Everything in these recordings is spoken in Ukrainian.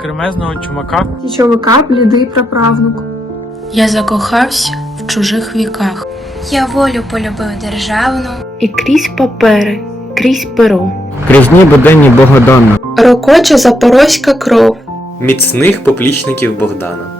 кремезного чумака. Січовика блідий праправнук. Я закохався в чужих віках. Я волю полюбив державну, І крізь папери, крізь перо. Крізь ніби денні Богодана. Рокоче запорозька кров. міцних поплічників Богдана.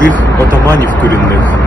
тих отаманів корінних.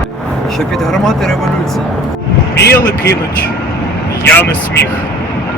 що під гармати революції. Міли кинуть. Я не сміх.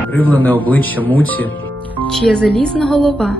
Кривлене обличчя Муці, Чия залізна голова.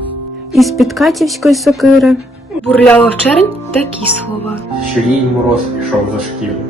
Із підкатівської сокири. Бурляла в чернь такі слова. що мороз пішов за шкіру.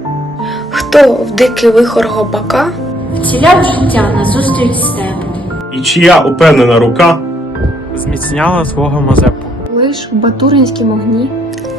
Хто в дикий вихор гопака вціляв життя назустріч степу. І чия упевнена рука Зміцняла свого Мазепу. Лиш в батуринськім огні.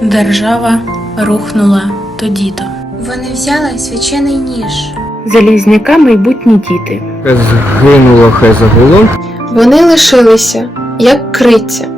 держава рухнула тоді-то. Вони взяли свячений ніж. Залізняка майбутні діти. Хай згинуло, хай загуло. Вони лишилися, як криця.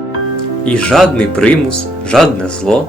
І жадний примус, жадне зло.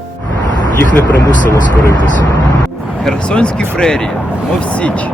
їх не примусило скоритися. Херсонські фрерії, мов січ.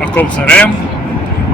А кобзарем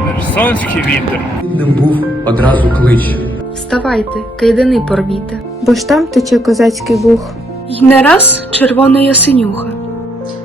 Херсонський вітер. Видним був одразу клич. Вставайте, кайдани порвіте. Бо ж там тече козацький бух. І не раз червона синюха.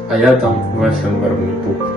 А я там веселим вербний пух.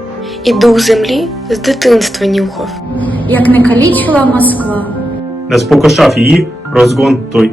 І дух землі з дитинства нюхав. Як не калічила Москва, Не спокушав її розгон той.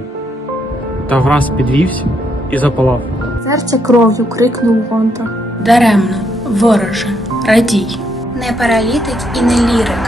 Та враз підвівся і запалав. Серце кров'ю крикнув Гонта. Даремно, вороже, радій. не паралітик і не лірик.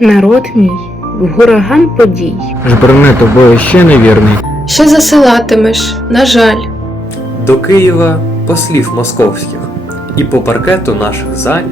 Народ мій, в ураган подій. Жберне тобою ще невірний. Ще засилатимеш, на жаль. До Києва послів московських, і по паркету наших заль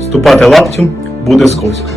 Ступати лаптем буде сковсько.